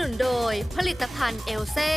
นุนโดยผลิตภัณฑ์เอลเซ่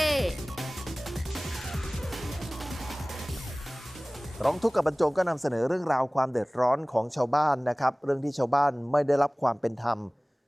ร้องทุกข์กับบรรจงก็นำเสนอเรื่องราวความเดือดร้อนของชาวบ้านนะครับ เรื่องที่ชาวบ้านไม่ได้รับความเป็นธรรม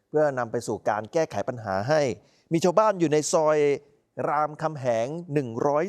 เพื่อนำไปสู่การแก้ไขปัญหาให้ มีชาวบ้านอยู่ในซอยรามคำแหง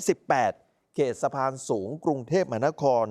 118 เขตสะพานสูงกรุงเทพมหานคร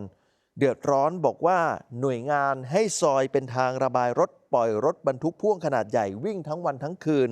เดือดร้อนบอกว่าหน่วยงานให้ซอยเป็นทางระบายรถปล่อยรถบรรทุกพ่วงขนาดใหญ่วิ่งทั้งวันทั้งคืน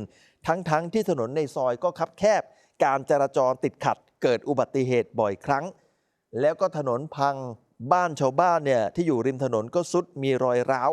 ทั้งๆทที่ถนนในซอยก็คับแคบ การจราจรติดขัด เกิดอุบัติเหตุบ่อยครั้ง แล้วก็ถนนพังบ้านชาวบ้านเนี่ยที่อยู่ริมถนนก็สุดมีรอยร้าว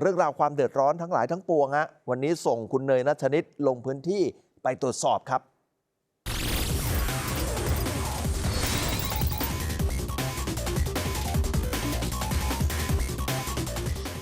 เรื่องราวความเดือดร้อนทั้งหลายทั้งปวงฮะวันนี้ส่งคุณเนยนัชนิดลงพื้นที่ไปตรวจสอบครับ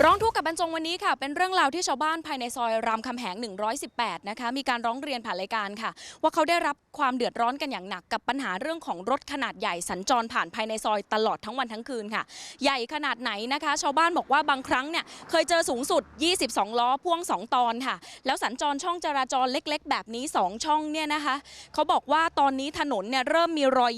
ร้องทุกข์กับบรรจงวันนี้ค่ะ เป็นเรื่องราวที่ชาวบ้านภายในซอยรามคำแหง 118 นะคะ มีการร้องเรียนผ่านรายการค่ะ ว่าเขาได้รับความเดือดร้อนกันอย่างหนักกับปัญหาเรื่องของรถขนาดใหญ่สัญจรผ่านภายในซอยตลอดทั้งวันทั้งคืนค่ะ ใหญ่ขนาดไหนนะคะ ชาวบ้านบอกว่าบางครั้งเนี่ยเคยเจอสูงสุด 22 ล้อพ่วง 2 ตอนค่ะ แล้วสัญจรช่องจราจรเล็ก ๆ แบบนี้ 2 ช่องเนี่ยนะคะเขาบอกว่าตอนนี้ถนนเนี่ยเริ่มมีรอย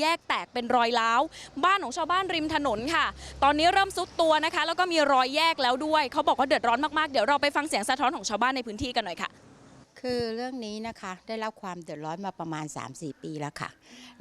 แยกแตกเป็นรอยร้าวบ้านของชาวบ้านริมถนนค่ะ ตอนนี้เริ่มซุดตัวนะคะ แล้วก็มีรอยแยกแล้วด้วยเขาบอกว่าเดือดร้อนมากๆ เดี๋ยวเราไปฟังเสียงสะท้อนของชาวบ้านในพื้นที่กันหน่อยค่ะ คือเรื่องนี้นะคะได้รับความเดือดร้อนมาประมาณ 3-4 ปีแล้วค่ะ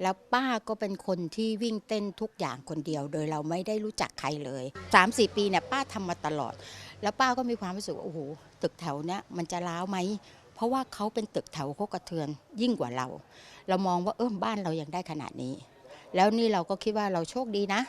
แล้วป้าก็เป็นคนที่วิ่งเต้นทุกอย่างคนเดียว โดยเราไม่ได้รู้จักใครเลย 3-4 ปีเนี่ยป้าทำมาตลอด แล้วป้าก็มีความรู้สึกว่าโอ้โหตึกแถวเนี้ยมันจะร้าวไหมเพราะว่าเขาเป็นตึกแถวโคกกระเทือนยิ่งกว่าเรา เรามองว่าเออบ้านเรายังได้ขนาดนี้ แล้วนี่เราก็คิดว่าเราโชคดีนะ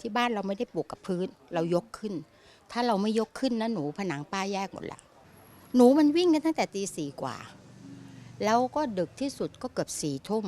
ที่บ้านเราไม่ได้ปลูกกับพื้น เรายกขึ้น ถ้าเราไม่ยกขึ้นนะหนูผนังป้าแยกหมดละหนูมันวิ่งกันตั้งแต่ตีสี่กว่า แล้วก็ดึกที่สุดก็เกือบสี่ทุ่ม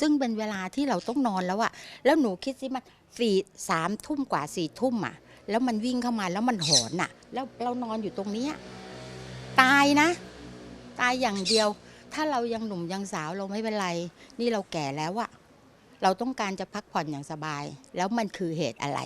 ซึ่งเป็นเวลาที่เราต้องนอนแล้วอะแล้วหนูคิดสิมันสี่สามทุ่มกว่าสี่ทุ่มอะแล้วมันวิ่งเข้ามาแล้วมันหอนอะแล้วเรานอนอยู่ตรงนี้ตายนะ ตายอย่างเดียว ถ้าเรายังหนุ่มยังสาวเราไม่เป็นไร นี่เราแก่แล้วอะเราต้องการจะพักผ่อนอย่างสบาย แล้วมันคือเหตุอะไร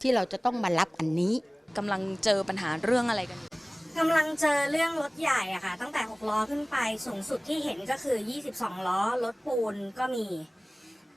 ที่เราจะต้องมารับอันนี้ กำลังเจอปัญหาเรื่องอะไรกันอยู่กำลังเจอเรื่องรถใหญ่อะค่ะ ตั้งแต่ 6 ล้อขึ้นไปสูงสุดที่เห็นก็คือ 22 ล้อ รถปูนก็มี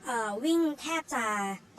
เอ่อวิ่งแทบจะ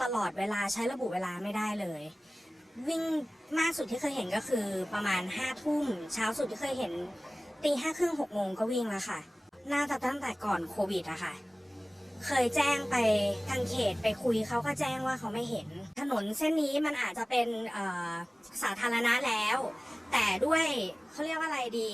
ตลอดเวลาใช้ระบุเวลาไม่ได้เลย วิ่งมากสุดที่เคยเห็นก็คือประมาณ5ทุ่มเช้าสุดที่เคยเห็นตีห้าครึ่งหกโมงก็วิ่งแล้วค่ะ น่าจะตั้งแต่ก่อนโควิดอะค่ะ เคยแจ้งไปทางเขตไปคุยเขาก็แจ้งว่าเขาไม่เห็น ถนนเส้นนี้มันอาจจะเป็นสาธารณะแล้ว แต่ด้วยเขาเรียกว่าอะไรดี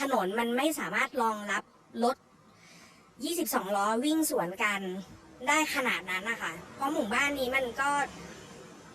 ถนนมันไม่สามารถรองรับรถ 22 ล้อวิ่งสวนกันได้ขนาดนั้นนะคะเพราะหมู่บ้านนี้มันก็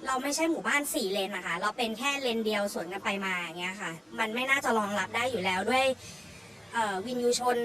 เราไม่ใช่หมู่บ้านสี่เลนนะคะ เราเป็นแค่เลนเดียวสวนกันไปมาอย่างเงี้ยค่ะ มันไม่น่าจะรองรับได้อยู่แล้วด้วยวินยูชน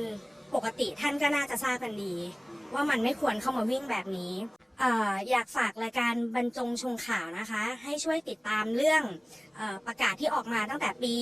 ปกติท่านก็น่าจะทราบกันดี ว่ามันไม่ควรเข้ามาวิ่งแบบนี้อยากฝากรายการบรรจงชงข่าวนะคะ ให้ช่วยติดตามเรื่องเอ่อประกาศที่ออกมาตั้งแต่ปี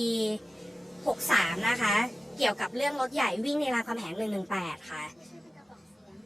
63 นะคะ เกี่ยวกับเรื่องรถใหญ่วิ่งในรามคำแหง 118 ค่ะ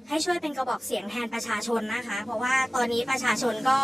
ให้ช่วยเป็นกระบอกเสียงแทนประชาชนนะคะ เพราะว่าตอนนี้ประชาชนก็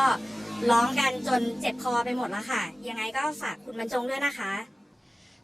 ร้องกันจนเจ็บคอไปหมดแล้วค่ะ ยังไงก็ฝากคุณบรรจงด้วยนะคะ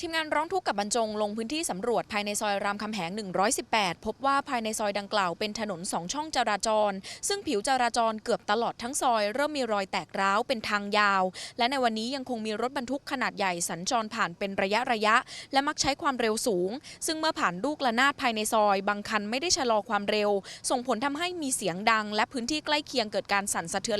ทีมงานร้องทุกข์กับบรรจงลงพื้นที่สำรวจภายในซอยรามคำแหง 118 พบว่าภายในซอยดังกล่าวเป็นถนนสองช่องจราจร ซึ่งผิวจราจรเกือบตลอดทั้งซอยเริ่มมีรอยแตกร้าวเป็นทางยาว และในวันนี้ยังคงมีรถบรรทุกขนาดใหญ่สัญจรผ่านเป็นระยะระยะ และมักใช้ความเร็วสูง ซึ่งเมื่อผ่านลูกระนาดภายในซอย บางคันไม่ได้ชะลอความเร็ว ส่งผลทำให้มีเสียงดัง และพื้นที่ใกล้เคียงเกิดการสั่นสะเทือน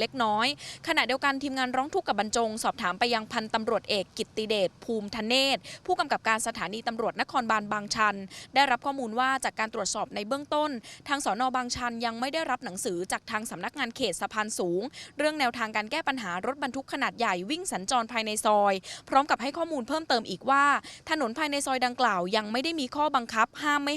เล็กน้อย ขณะเดียวกันทีมงานร้องทุกข์กับบรรจง สอบถามไปยังพันตำรวจเอกกิตติเดชภูมิธเนศผู้กำกับการสถานีตำรวจนครบาลบางชัน ได้รับข้อมูลว่าจากการตรวจสอบในเบื้องต้น ทางสอนอบางชันยังไม่ได้รับหนังสือจากทางสำนักงานเขตสะพานสูง เรื่องแนวทางการแก้ปัญหารถบรรทุกขนาดใหญ่วิ่งสัญจรภายในซอย พร้อมกับให้ข้อมูลเพิ่มเติมอีกว่า ถนนภายในซอยดังกล่าว ยังไม่ได้มีข้อบังคับ ห้ามไม่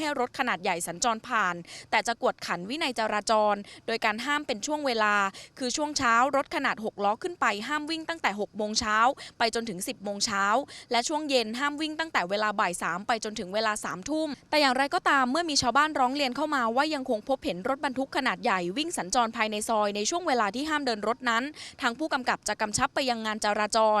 ให้รถขนาดใหญ่สัญจรผ่าน แต่จะกวดขันวินัยจราจร โดยการห้ามเป็นช่วงเวลา คือช่วงเช้ารถขนาด 6 ล้อขึ้นไปห้ามวิ่งตั้งแต่6โมงเช้าไปจนถึง 10โมงเช้าและช่วงเย็นห้ามวิ่งตั้งแต่เวลาบ่ายสามไปจนถึงเวลาสามทุ่ม แต่อย่างไรก็ตามเมื่อมีชาวบ้านร้องเรียนเข้ามาว่ายังคงพบเห็นรถบรรทุกขนาดใหญ่วิ่งสัญจรภายในซอยในช่วงเวลาที่ห้ามเดินรถนั้น ทางผู้กำกับจะกำชับไปยังงานจราจร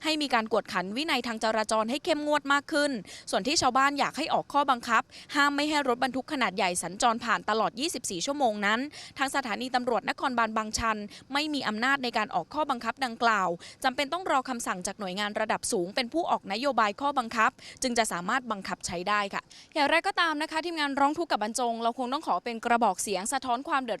ให้มีการกวดขันวินัยทางจราจรให้เข้มงวดมากขึ้น ส่วนที่ชาวบ้านอยากให้ออกข้อบังคับ ห้ามไม่ให้รถบรรทุกขนาดใหญ่สัญจรผ่านตลอด 24 ชั่วโมงนั้น ทางสถานีตำรวจนครบาลบางชัน ไม่มีอำนาจในการออกข้อบังคับดังกล่าวจำเป็นต้องรอคำสั่งจากหน่วยงานระดับสูงเป็นผู้ออกนโยบายข้อบังคับจึงจะสามารถบังคับใช้ได้ค่ะ อย่างไรก็ตามนะคะทีมงานร้องทุกข์กับบรรจง เราคงต้องขอเป็นกระบอกเสียงสะท้อนความเดือด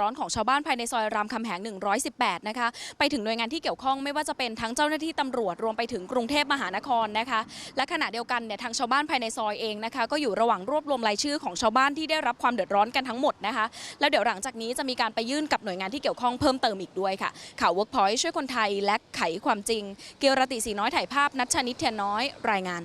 ร้อนของชาวบ้านภายในซอยรามคำแหง 118 นะคะ ไปถึงหน่วยงานที่เกี่ยวข้องไม่ว่าจะเป็นทั้งเจ้าหน้าที่ตำรวจรวมไปถึงกรุงเทพมหานครนะคะ และขณะเดียวกันเนี่ยทางชาวบ้านภายในซอยเองนะคะ ก็อยู่ระหว่างรวบรวมรายชื่อของชาวบ้านที่ได้รับความเดือดร้อนกันทั้งหมดนะคะ แล้วเดี๋ยวหลังจากนี้จะมีการไปยื่นกับหน่วยงานที่เกี่ยวข้องเพิ่มเติมอีกด้วยค่ะ ข่าว Workpoint ช่วยคนไทยและไขความจริง เกียรติสีน้อยถ่ายภาพนัชชานิดเทียนน้อยรายงาน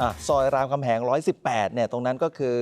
อะซอยรามคำแหง 118 เนี่ย ตรงนั้นก็คือ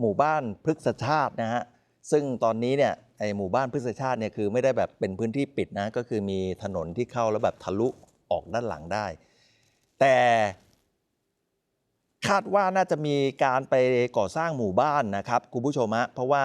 หมู่บ้านพฤกษชาตินะฮะ ซึ่งตอนนี้เนี่ยไอหมู่บ้านพฤกษชาติเนี่ยคือไม่ได้แบบเป็นพื้นที่ปิดนะ ก็คือมีถนนที่เข้าแล้วแบบทะลุออกด้านหลังได้ แต่คาดว่าน่าจะมีการไปก่อสร้างหมู่บ้านนะครับคุณผู้ชมฮะเพราะว่า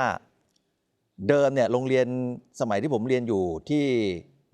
เดิมเนี่ยโรงเรียนสมัยที่ผมเรียนอยู่ที่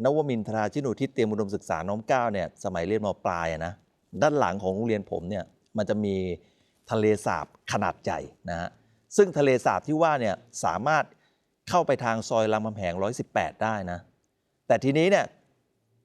นวมินทราชินูทิศเตรียมอุดมศึกษาน้อมเก้าเนี่ยสมัยเรียนมปลายนะด้านหลังของโรงเรียนผมเนี่ย มันจะมีทะเลสาบขนาดใหญ่นะฮะซึ่งทะเลสาบที่ว่าเนี่ยสามารถเข้าไปทางซอยรามคำแหง 118 ได้นะ แต่ทีนี้เนี่ย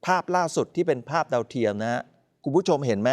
ภาพล่าสุดที่เป็นภาพดาวเทียมนะฮะคุณผู้ชมเห็นไหม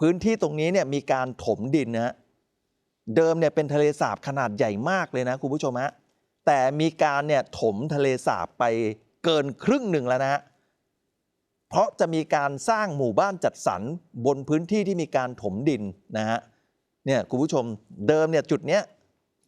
พื้นที่ตรงนี้เนี่ยมีการถมดินนะฮะเดิมเนี่ยเป็นทะเลสาบขนาดใหญ่มากเลยนะคุณผู้ชมฮะแต่มีการเนี่ยถมทะเลสาบไปเกินครึ่งหนึ่งแล้วนะฮะ เพราะจะมีการสร้างหมู่บ้านจัดสรรบนพื้นที่ที่มีการถมดินนะฮะเนี่ยคุณผู้ชมเดิมเนี่ยจุดเนี้ย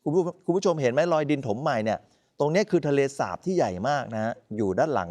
คุณผู้คุณผู้ชมเห็นไหมรอยดินถมใหม่เนี่ยตรงนี้คือทะเลสาบที่ใหญ่มากนะฮะอยู่ด้านหลัง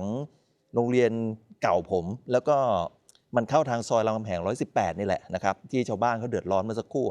โรงเรียนเก่าผม แล้วก็มันเข้าทางซอยรามคำแหง118 นี่แหละนะครับที่ชาวบ้านเขาเดือดร้อนเมื่อสักครู่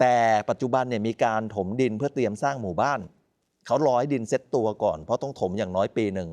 แต่ปัจจุบันเนี่ยมีการถมดินเพื่อเตรียมสร้างหมู่บ้านเขารอให้ดินเซ็ตตัวก่อน เพราะต้องถมอย่างน้อยปีหนึ่ง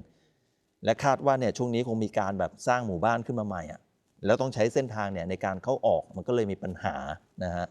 และคาดว่าเนี่ยช่วงนี้คงมีการแบบสร้างหมู่บ้านขึ้นมาใหม่อะแล้วต้องใช้เส้นทางเนี่ยในการเข้าออกมันก็เลยมีปัญหานะฮะ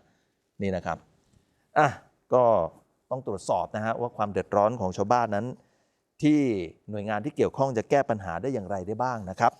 นี่นะครับอะก็ต้องตรวจสอบนะฮะว่าความเดือดร้อนของชาวบ้านนั้น ที่หน่วยงานที่เกี่ยวข้องจะแก้ปัญหาได้อย่างไรได้บ้างนะครับ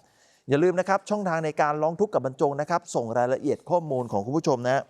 อย่าลืมนะครับช่องทางในการร้องทุกข์กับบรรจงนะครับ ส่งรายละเอียดข้อมูลของคุณผู้ชมนะ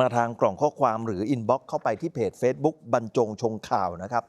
มาทางกล่องข้อความหรืออินบ็อกซ์เข้าไปที่เพจ Facebook บรรจงชงข่าวนะครับ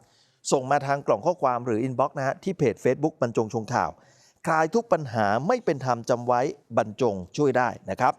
ส่งมาทางกล่องข้อความหรืออินบ็อกซ์นะฮะที่เพจ Facebook บรรจงชงข่าว คลายทุกปัญหาไม่เป็นธรรมจำไว้บรรจงช่วยได้นะครับ